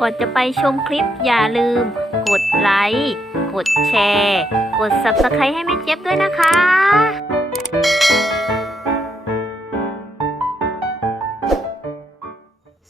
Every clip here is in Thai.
ก่อนจะไปชมคลิปอย่าลืม กดไลค์ กดแชร์ กด Subscribe ให้แม่เจี๊ยบด้วยนะคะ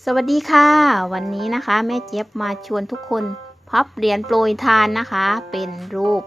สวัสดีค่ะ วันนี้นะคะแม่เจี๊ยบมาชวนทุกคนพับเหรียญโปรยทานนะคะ เป็นรูป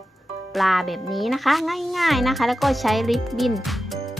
ปลาแบบนี้นะคะ ง่ายๆนะคะ แล้วก็ใช้ริบบิ้น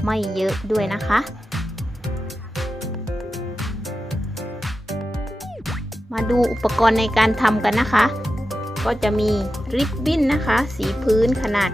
ไม่เยอะด้วยนะคะ มาดูอุปกรณ์ในการทำกันนะคะ ก็จะมีริบบิ้นนะคะ สีพื้นขนาด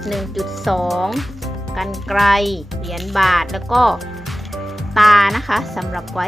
1.2 กันไกล เหรียญบาทแล้วก็ตานะคะสำหรับไว้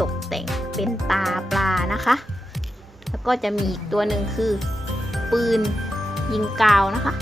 ตกแต่งเป็นตาปลานะคะ แล้วก็จะมีอีกตัวหนึ่งคือ ปืนยิงกาวนะคะ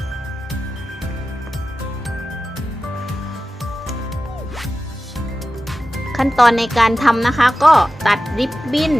ขั้นตอนในการทำนะคะก็ตัดริบบิ้น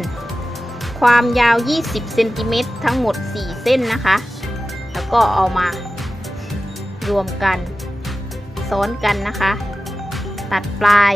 ความยาว 20 เซนติเมตรทั้งหมด 4 เส้นนะคะ แล้วก็เอามารวมกัน ซ้อนกันนะคะ ตัดปลาย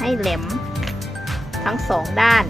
ให้แหลมทั้งสองด้าน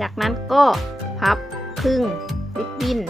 จากนั้นก็พับครึ่งริบบิ้น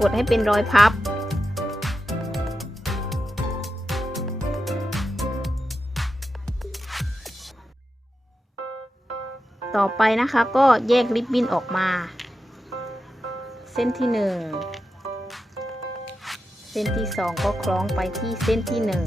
กดให้เป็นรอยพับ ต่อไปนะคะก็แยกริบบิ้นออกมา เส้นที่หนึ่งเส้นที่สองก็คล้องไปที่เส้นที่หนึ่ง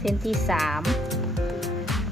เส้นที่สาม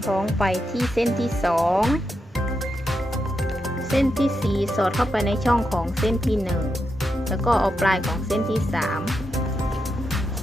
คล้องไปที่เส้นที่สองเส้นที่สี่สอดเข้าไปในช่องของเส้นที่หนึ่ง แล้วก็เอาปลายของเส้นที่สาม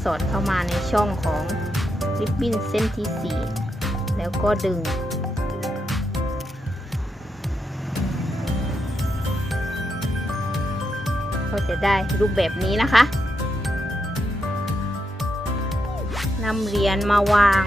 สอดเข้ามาในช่องของริบบิ้นเส้นที่สี่แล้วก็ดึง ก็จะได้รูปแบบนี้นะคะนำเหรียญมาวาง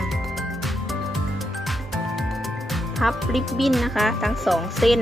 พับริบบิ้นนะคะ ทั้งสองเส้น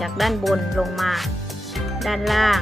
จากด้านบนลงมา ด้านล่าง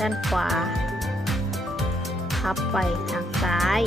ด้านขวา พับไปทางซ้าย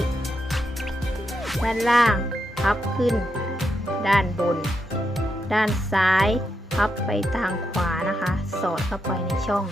ด้านล่าง พับขึ้น ด้านบน ด้านซ้าย พับไปทางขวานะคะ สอดเข้าไปในช่อง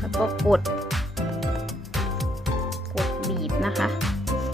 แล้วก็กด กดบีบนะคะ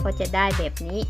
ก็จะได้แบบนี้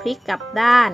พลิกกลับด้าน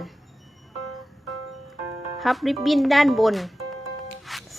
พับริบบิ้นด้านบน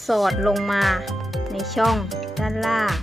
สอดลงมาในช่องด้านล่าง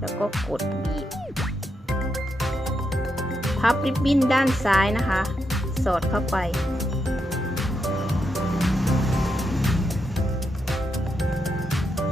แล้วก็กดบีบ พับริบบิ้นด้านซ้ายนะคะ สอดเข้าไป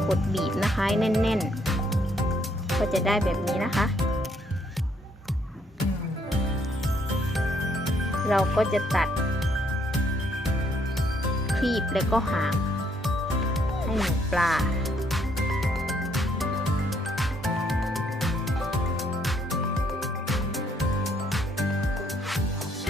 กดบีบนะคะแน่นๆ ก็จะได้แบบนี้นะคะ เราก็จะตัดครีบแล้วก็หาง ให้หมูปลา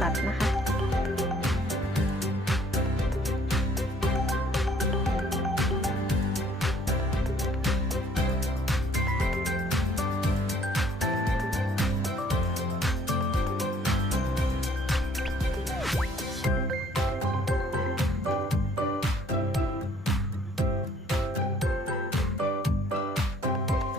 ตัดนะคะ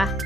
นะคะ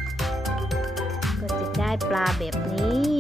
ก็จะได้ปลาแบบนี้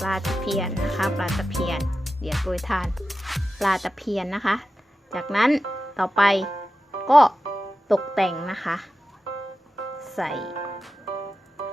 ปลาตะเพียนนะคะ ปลาตะเพียน เดี๋ยวโปรยทาน ปลาตะเพียนนะคะ จากนั้นต่อไปก็ตกแต่งนะคะ ใส่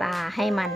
ปลาให้มัน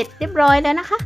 ร็จเรียบร้อยแล้วนะคะ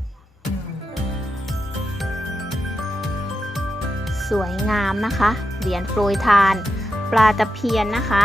สวยงามนะคะ เหรียญโปรยทาน ปลาตะเพียนนะคะ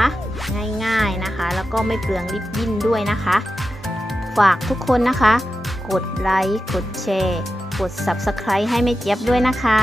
ง่ายๆนะคะ แล้วก็ไม่เปลืองริบบิ้นด้วยนะคะ ฝากทุกคนนะคะ กดไลค์กดแชร์ กด Subscribe ให้แม่เจี๊ยบด้วยนะคะ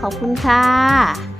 ขอบคุณค่ะ